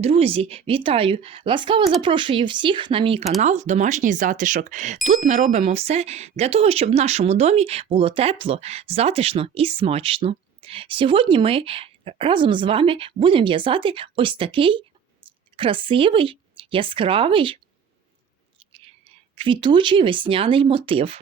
Друзі, вітаю! Ласкаво запрошую всіх на мій канал Домашній затишок. Тут ми робимо все для того, щоб в нашому домі було тепло, затишно і смачно. Сьогодні ми разом з вами будемо в'язати ось такий красивий, яскравий, квітучий весняний мотив.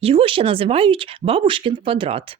Його ще називають бабушкин квадрат.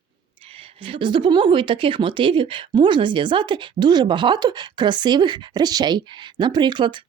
З допомогою таких мотивів можна зв'язати дуже багато красивих речей. Наприклад,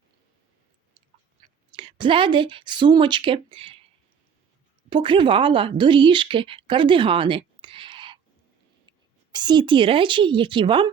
пледи, сумочки, покривала, доріжки, кардигани. Всі ті речі, які вам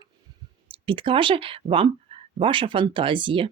підкаже вам ваша фантазія.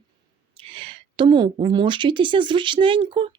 Тому вмощуйтеся зручненько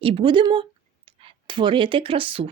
і будемо творити красу.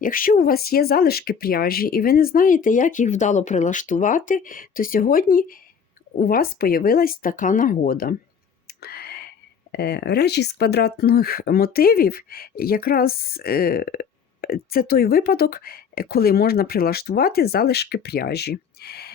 Якщо у вас є залишки пряжі і ви не знаєте, як їх вдало прилаштувати, то сьогодні у вас появилась така нагода. Е, Речі з квадратних мотивів якраз е, це той випадок, коли можна прилаштувати залишки пряжі.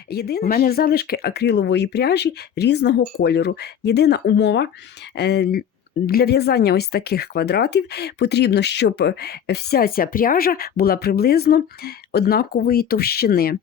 Єдине, У мене залишки акрилової пряжі різного кольору. Єдина умова е, для в'язання ось таких квадратів потрібно, щоб вся ця пряжа була приблизно однакової товщини.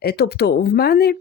Е, Тобто, в мене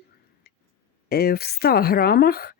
е, в 100 грамах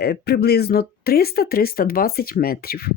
е, приблизно 300-320 метрів.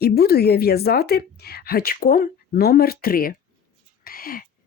І буду я в'язати гачком номер 3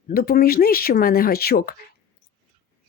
Допоміжний, що в мене гачок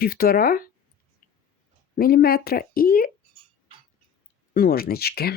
1,5 мм і ножнички.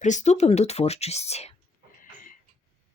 Приступимо до творчості.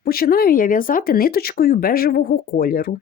Починаю я в'язати ниточкою бежевого кольору.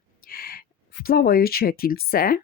В плаваюче кільце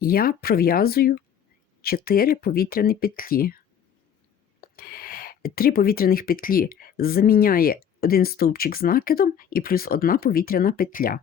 я пров'язую 4 повітряні петлі. Три повітряних петлі заміняє один стовпчик з накидом і плюс одна повітряна петля.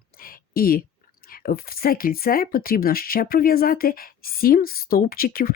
І в це кільце потрібно ще пров'язати 7 стовпчиків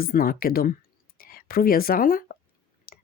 з накидом. Пров'язала,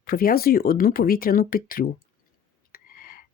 пров'язую одну повітряну петлю.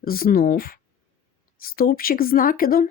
Знов стовпчик з накидом,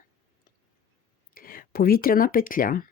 повітряна петля,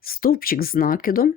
стовпчик з накидом,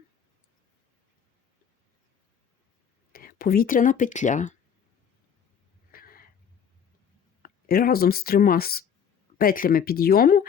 повітряна петля. І разом з трьома петлями підйому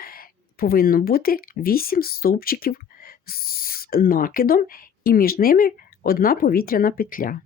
повинно бути 8 стовпчиків з накидом, і між ними одна повітряна петля.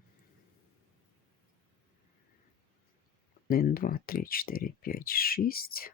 1, 2, 3, 4, 5, 6.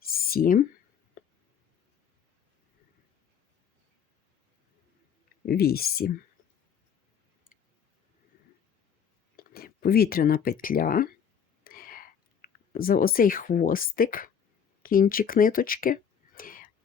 Сім. Вісім. Повітряна петля. За оцей хвостик кінчик ниточки,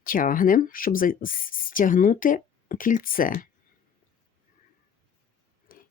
тягнемо, щоб стягнути кільце.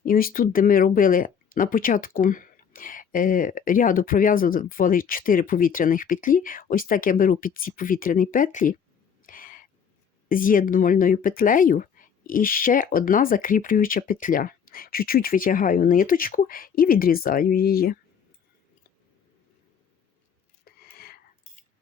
І ось тут, де ми робили на початку е, ряду пров'язували 4 повітряних петлі, ось так я беру під ці повітряні петлі з'єднувальною петлею і ще одна закріплююча петля. Чуть-чуть витягаю ниточку і відрізаю її.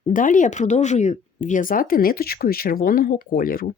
Далі я продовжую в'язати ниточкою червоного кольору.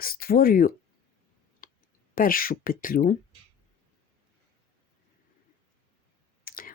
Створюю першу петлю.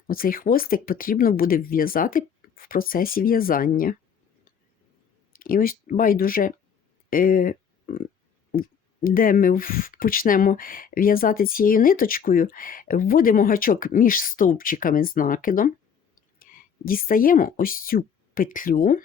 Оцей хвостик потрібно буде в'язати в процесі в'язання. І ось байдуже, е, де ми почнемо в'язати цією ниточкою, вводимо гачок між стовпчиками з накидом. Дістаємо ось цю петлю.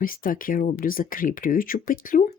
Ось так я роблю закріплюючу петлю,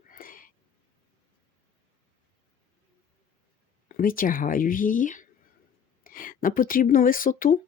витягаю її на потрібну висоту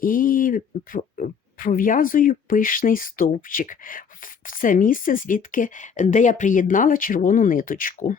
і пров'язую пишний стовпчик в це місце, звідки, де я приєднала червону ниточку.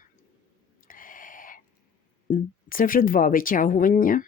Це вже два витягування.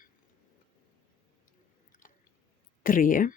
Три.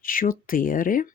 Чотири.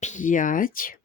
П'ять.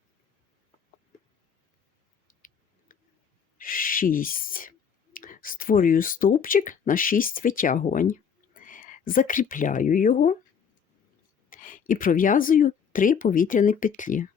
Шість. Створюю стовпчик на шість витягувань. Закріпляю його і пров'язую три повітряні петлі.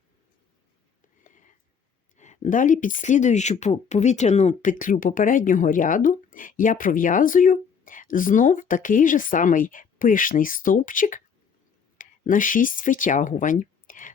Далі, підслідуючи по- повітряну петлю попереднього ряду, я пров'язую знов такий же самий пишний стовпчик на 6 витягувань.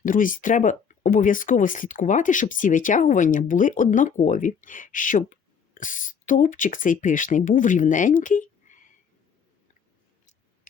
Друзі, треба обов'язково слідкувати, щоб ці витягування були однакові, щоб стовпчик цей пишний був рівненький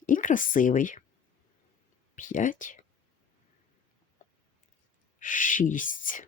і красивий. 5, 6.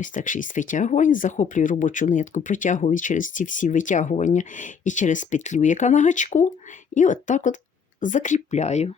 Ось так шість витягувань. Захоплюю робочу нитку, протягую через ці всі витягування і через петлю, яка на гачку, і от так от закріпляю.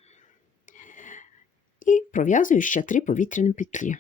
І пров'язую ще три повітряні петлі.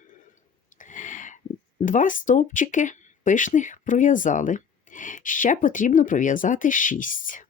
Два стовпчики пишних пров'язали. Ще потрібно пров'язати шість.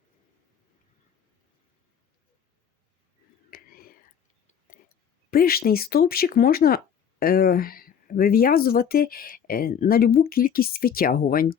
Пишний стовпчик можна е, вив'язувати е, на любу кількість витягувань.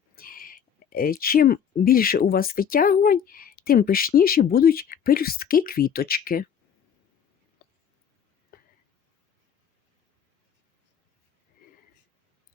Е, Чим більше у вас витягувань, тим пишніші будуть пелюстки квіточки.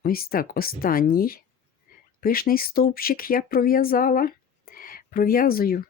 Ось так останній пишний стовпчик я пров'язала. Пров'язую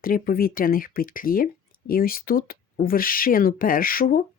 три повітряних петлі, і ось тут у вершину першого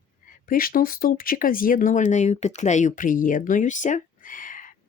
пишного стовпчика з'єднувальною петлею приєднуюся,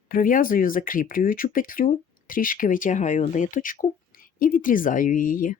пров'язую закріплюючу петлю, трішки витягаю ниточку і відрізаю її.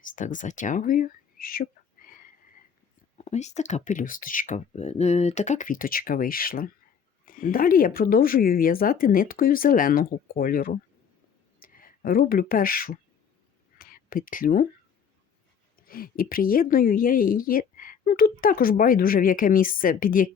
Ось так затягую, щоб ось така пелюсточка, е, така квіточка вийшла. Далі я продовжую в'язати ниткою зеленого кольору. Роблю першу петлю і приєдную я її. Ну, тут також байдуже в яке місце, під, я...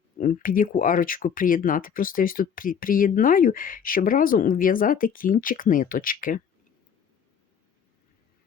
під яку арочку приєднати. Просто ось тут при... приєднаю, щоб разом ув'язати кінчик ниточки.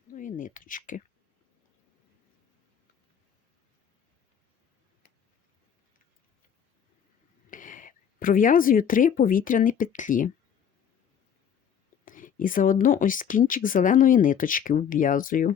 Ну і ниточки. Пров'язую три повітряні петлі. І заодно ось кінчик зеленої ниточки вв'язую.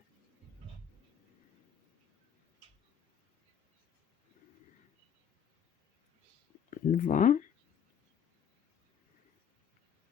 Два,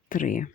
три.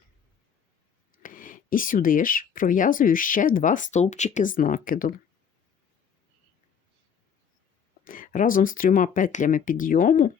І сюди ж пров'язую ще два стовпчики з накидом. Разом з трьома петлями підйому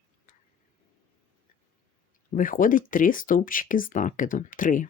виходить три стовпчики з накидом. Три.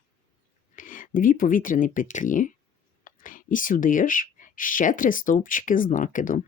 Дві повітряні петлі. І сюди ж ще три стовпчики з накидом.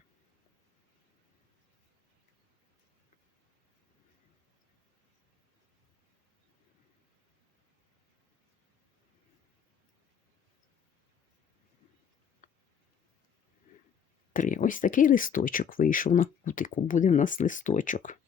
Три. Ось такий листочок вийшов на кутику, буде в нас листочок.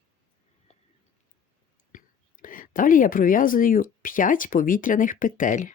Далі я пров'язую 5 повітряних петель.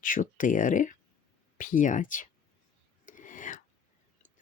4, 5.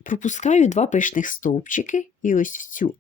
Пропускаю два пишних стовпчики, і ось в цю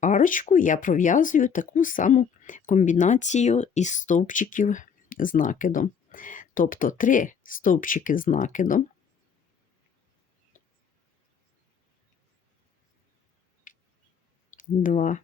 арочку я пров'язую таку саму комбінацію із стовпчиків з накидом. Тобто 3 стовпчики з накидом. Два,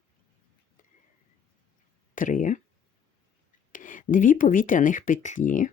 три, дві повітряних петлі,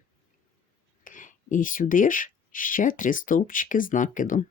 і сюди ж ще три стовпчики з накидом.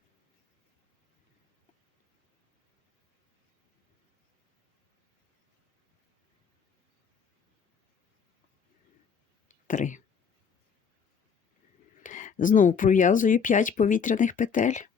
Три. Знову пров'язую 5 повітряних петель.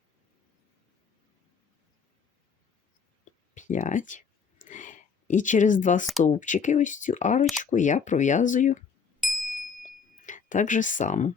5. І через два стовпчики, ось цю арочку, я пров'язую так же само.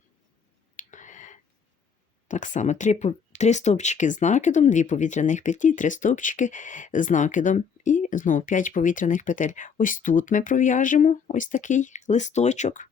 Так само, три, три стовпчики з накидом, дві повітряних петлі, три стовпчики з накидом. І знову 5 повітряних петель. Ось тут ми пров'яжемо ось такий листочок.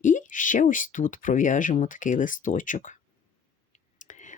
І ще ось тут пров'яжемо такий листочок.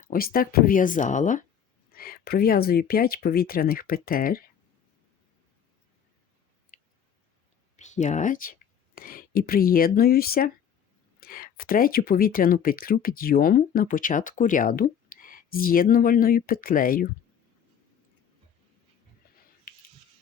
Ось так пров'язала. Пров'язую 5 повітряних петель. 5. І приєднуюся в третю повітряну петлю підйому на початку ряду з'єднувальною петлею.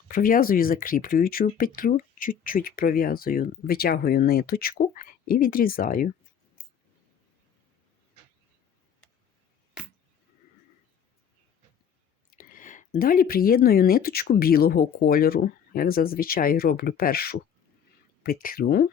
Пров'язую закріплюючу петлю, чуть-чуть пров'язую, витягую ниточку і відрізаю. Далі приєдную ниточку білого кольору, як зазвичай роблю першу петлю,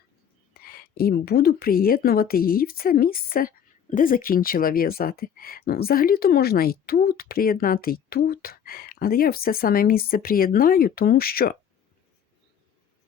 і буду приєднувати її в це місце, де закінчила в'язати. Ну, Взагалі-то можна і тут приєднати, і тут, але я в це саме місце приєднаю, тому що,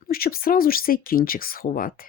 ну, щоб сразу ж цей кінчик сховати.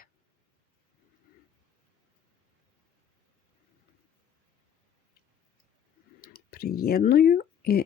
Приєдную і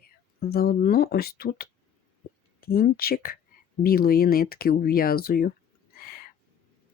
заодно ось тут кінчик білої нитки ув'язую.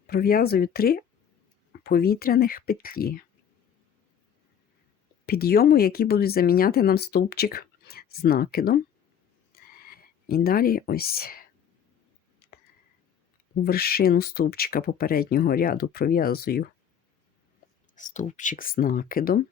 Пров'язую три повітряних петлі. Підйому, які будуть заміняти нам стовпчик з накидом. І далі ось вершину стовпчика попереднього ряду пров'язую стовпчик з накидом.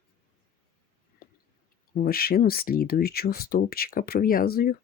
Вершину слідуючого стовпчика пров'язую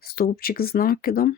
стовпчик з накидом.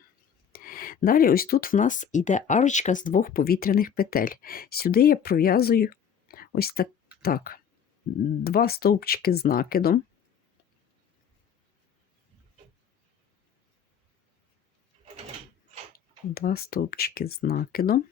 Далі, ось тут в нас йде арочка з двох повітряних петель. Сюди я пров'язую ось так, так, два стовпчики з накидом. Два стовпчики з накидом,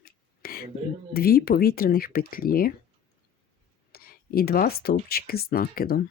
дві повітряних петлі і два стовпчики з накидом.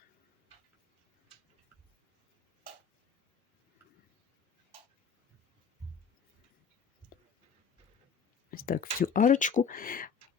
Так в цю арочку,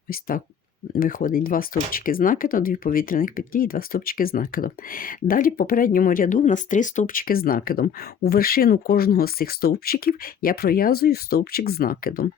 ось так виходить два стовпчики з накидом, дві повітряних петлі і два стовпчики з накидом. Далі в попередньому ряду в нас три стовпчики з накидом. У вершину кожного з цих стовпчиків я пров'язую стовпчик з накидом.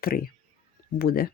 Три буде.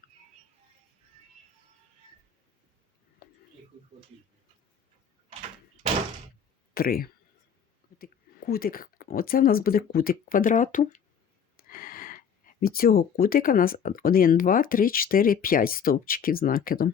Три. Кутик, оце в нас буде кутик квадрату. Від цього кутика у нас 1, 2, 3, 4, 5 стовпчиків з накидом.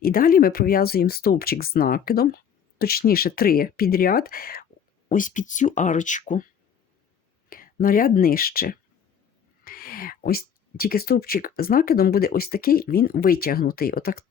І далі ми пров'язуємо стовпчик з накидом, точніше, 3 підряд, ось під цю арочку. На ряд нижче. Ось тільки стовпчик з накидом буде ось такий, він витягнутий. Отак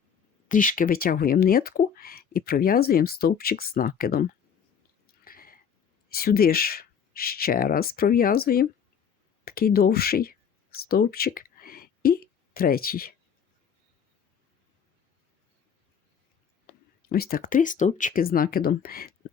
трішки витягуємо нитку і пров'язуємо стовпчик з накидом. Сюди ж ще раз пров'язуємо такий довший стовпчик і третій. Ось так, три стовпчики з накидом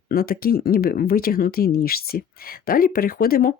на такій ніби витягнутій ніжці. Далі переходимо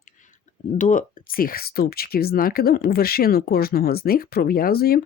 до цих стовпчиків з накидом. У вершину кожного з них пров'язуємо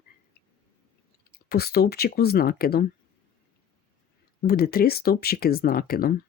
по стовпчику з накидом. Буде три стовпчики з накидом.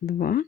Два,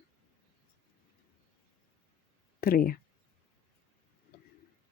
три.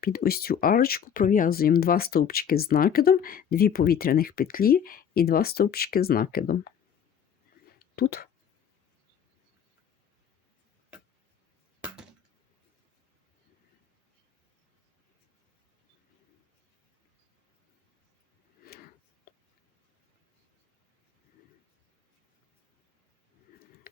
Під ось цю арочку пров'язуємо два стовпчики з накидом, дві повітряних петлі і два стовпчики з накидом. Тут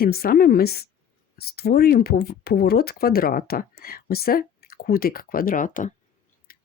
Цим самим ми створюємо поворот квадрата. Оце кутик квадрата.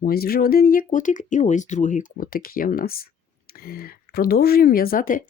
Ось вже один є кутик, і ось другий кутик є в нас. Продовжуємо в'язати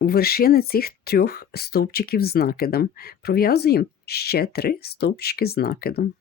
вершини цих трьох стовпчиків з накидом. Пров'язуємо ще три стовпчики з накидом.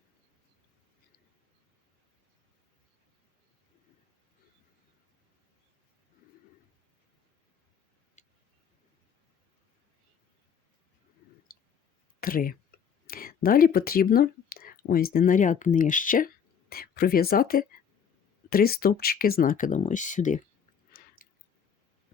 Три. Далі потрібно ось де на ряд нижче пров'язати три стовпчики з накидом ось сюди.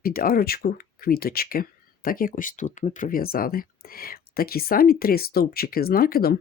Під арочку квіточки, так як ось тут ми пров'язали. Такі самі три стовпчики з накидом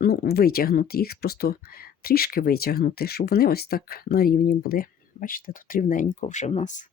ну, витягнути їх, просто трішки витягнути, щоб вони ось так на рівні були. Бачите, тут рівненько вже в нас.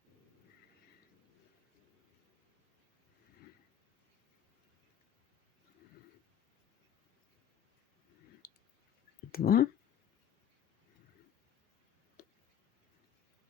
Два.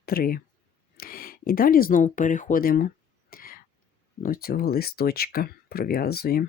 Три. І далі знову переходимо до цього листочка, пров'язуємо.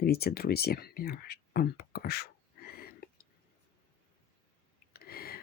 Дивіться, друзі, я вам покажу.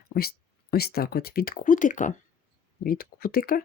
Ось, ось так от від кутика, від кутика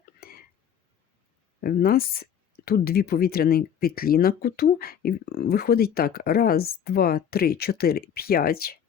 в нас тут дві повітряні петлі на куту, і виходить так: раз, два, три, чотири, п'ять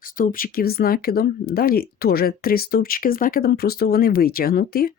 стовпчиків з накидом. Далі теж три стовпчики з накидом, просто вони витягнуті.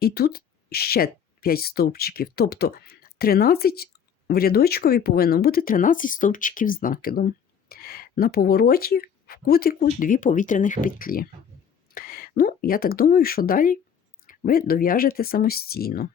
І тут ще 5 стовпчиків. Тобто 13 в рядочкові повинно бути 13 стовпчиків з накидом. На повороті в кутику дві повітряних петлі. Ну, я так думаю, що далі ви дов'яжете самостійно.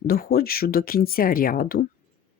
Доходжу до кінця ряду,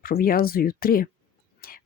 пров'язую три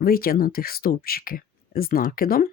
витягнутих стовпчики з накидом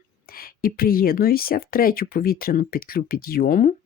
і приєднуюся в третю повітряну петлю підйому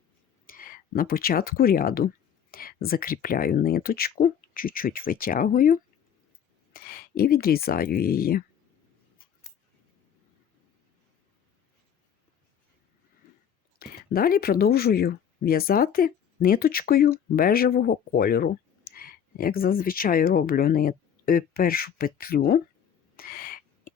на початку ряду. Закріпляю ниточку, чуть-чуть витягую і відрізаю її. Далі продовжую в'язати ниточкою бежевого кольору. Як зазвичай роблю е, першу петлю.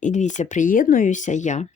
І дивіться, приєднуюся я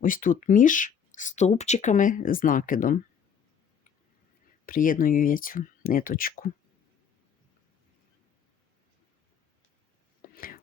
ось тут між стовпчиками з накидом. Приєдную я цю ниточку.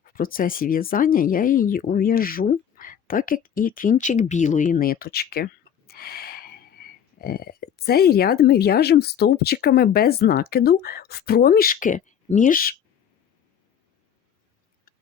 В процесі в'язання я її ув'яжу, так як і кінчик білої ниточки. Е, Цей ряд ми в'яжемо стовпчиками без накиду в проміжки між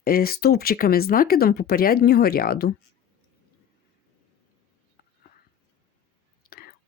е, стовпчиками з накидом попереднього ряду.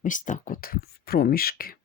Ось так от в проміжки.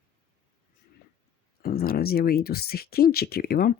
Зараз я вийду з цих кінчиків і вам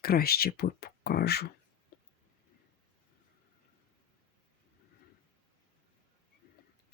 краще покажу.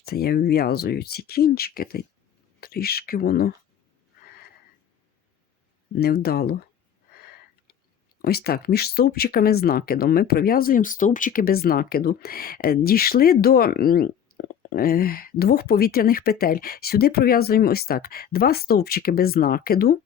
Це я вв'язую ці кінчики, та й трішки воно невдало. Ось так, між стовпчиками з накидом. Ми пров'язуємо стовпчики без накиду. Е, Дійшли до е, двох повітряних петель. Сюди пров'язуємо ось так: два стовпчики без накиду,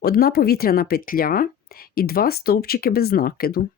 одна повітряна петля і два стовпчики без накиду.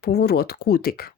Поворот, кутик.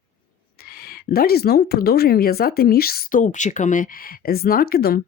Далі знову продовжуємо в'язати між стовпчиками з накидом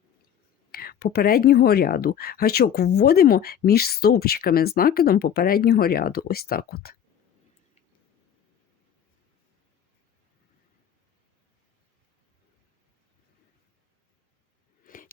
попереднього ряду. Гачок вводимо між стовпчиками з накидом попереднього ряду. Ось так от.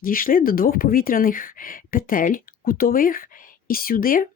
Дійшли до двох повітряних петель кутових, і сюди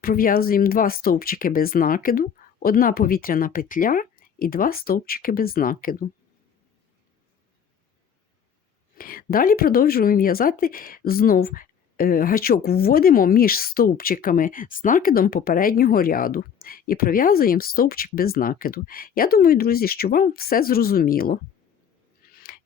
пров'язуємо два стовпчики без накиду, одна повітряна петля і два стовпчики без накиду. Далі продовжуємо в'язати знов е, гачок вводимо між стовпчиками з накидом попереднього ряду і пров'язуємо стовпчик без накиду. Я думаю, друзі, що вам все зрозуміло,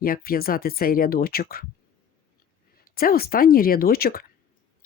як в'язати цей рядочок. Це останній рядочок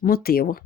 мотиву.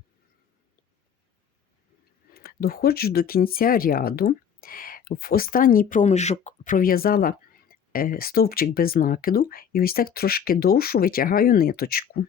Доходжу до кінця ряду. В останній проміжок пров'язала стовпчик без накиду, і ось так трошки довшу витягаю ниточку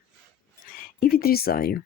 і відрізаю.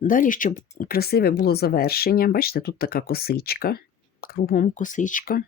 Далі, щоб красиве було завершення, бачите, тут така косичка, кругом косичка.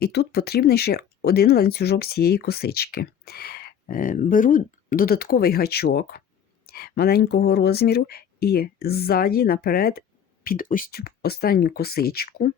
І тут потрібний ще один ланцюжок цієї косички. Е, Беру додатковий гачок маленького розміру і ззаді наперед під ось цю останню косичку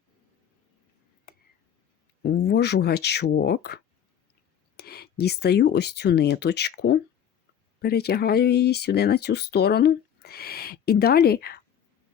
ввожу гачок, дістаю ось цю ниточку, перетягаю її сюди на цю сторону. І далі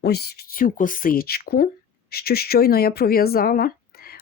ось в цю косичку, що щойно я пров'язала,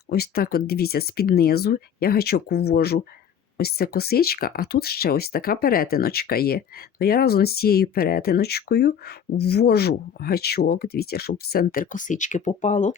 ось так от дивіться, з-під низу я гачок ввожу. Ось ця косичка, а тут ще ось така перетиночка є. То я разом з цією перетиночкою ввожу гачок, дивіться, щоб в центр косички попало.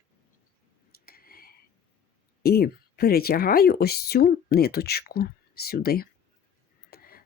І перетягаю ось цю ниточку сюди.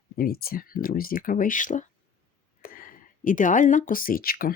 Дивіться, друзі, яка вийшла. Ідеальна косичка.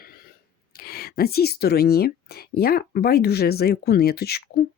На цій стороні я байдуже за яку ниточку,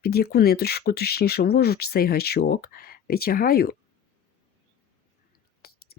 під яку ниточку, точніше, ввожу цей гачок, витягаю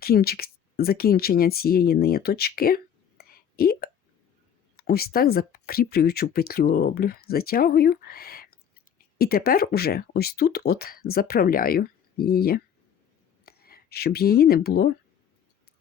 кінчик закінчення цієї ниточки і ось так закріплюючу петлю роблю, затягую. І тепер уже ось тут от заправляю її, щоб її не було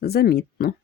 замітно.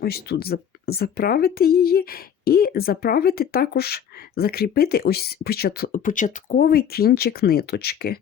Ось тут за- заправити її і заправити також, закріпити ось почат- початковий кінчик ниточки.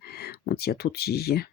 От я тут її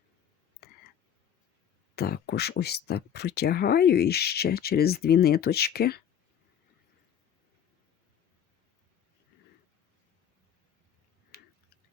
також ось так протягаю і ще через дві ниточки.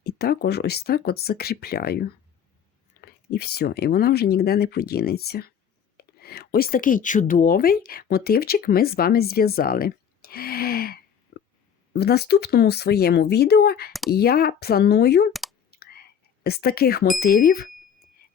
І також ось так от закріпляю. І все, і вона вже ніде не подінеться. Ось такий чудовий мотивчик ми з вами зв'язали. В наступному своєму відео я планую з таких мотивів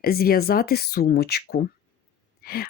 зв'язати сумочку.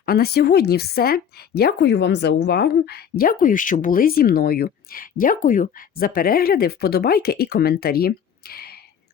А на сьогодні все. Дякую вам за увагу. Дякую, що були зі мною. Дякую за перегляди, вподобайки і коментарі.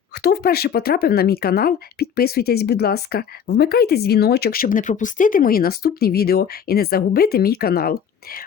Хто вперше потрапив на мій канал, підписуйтесь, будь ласка, вмикайте дзвіночок, щоб не пропустити мої наступні відео і не загубити мій канал.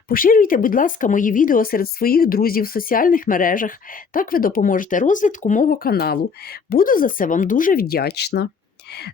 Поширюйте, будь ласка, мої відео серед своїх друзів в соціальних мережах. Так ви допоможете розвитку мого каналу. Буду за це вам дуже вдячна.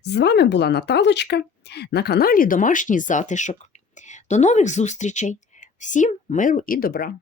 З вами була Наталочка на каналі Домашній затишок. До нових зустрічей! Всім миру і добра!